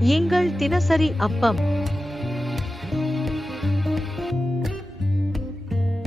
எங்கள் தினசரி அப்பம்.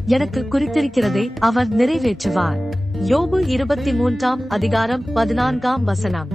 எனக்கு குறித்திருக்கிறதை அவர் நிறைவேற்றுவார். யோபு இருபத்தி மூன்றாம் அதிகாரம் பதினான்காம் வசனம்.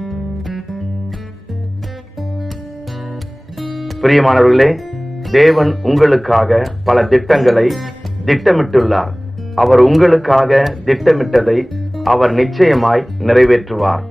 பிரியமானவர்களே தேவன் உங்களுக்காக பல திட்டங்களை திட்டமிட்டுள்ளார். அவர் உங்களுக்காக திட்டமிட்டதை அவர் நிச்சயமாய் நிறைவேற்றுவார்.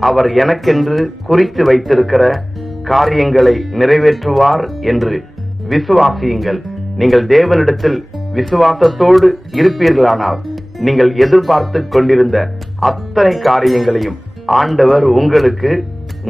அவர் எனக்கென்று குறித்து வைத்திருக்கிற காரியங்களை நிறைவேற்றுவார் என்று விசுவாசியுங்கள். நீங்கள் தேவனிடத்தில் விசுவாசத்தோடு இருப்பீர்களானால் நீங்கள் எதிர்பார்த்து கொண்டிருந்த அத்தனை காரியங்களையும் ஆண்டவர் உங்களுக்கு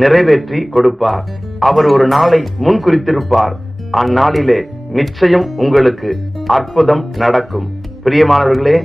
நிறைவேற்றி கொடுப்பார். அவர் ஒரு நாளை முன் குறித்திருப்பார். அந்நாளிலே நிச்சயம் உங்களுக்கு அற்புதம் நடக்கும். பிரியமானவர்களே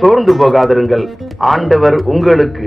சோர்ந்து போகாதிருங்கள். ஆண்டவர் உங்களுக்கு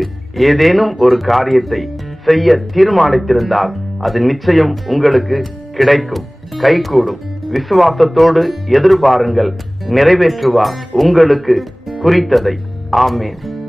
ஏதேனும் ஒரு காரியத்தை செய்ய தீர்மானித்திருந்தால் அது நிச்சயம் உங்களுக்கு கிடைக்கும். கைகூடும். விசுவாசத்தோடு எதிர்பாருங்கள். நிறைவேற்றுவார். உங்களுக்கு குறித்ததை. ஆமேன்.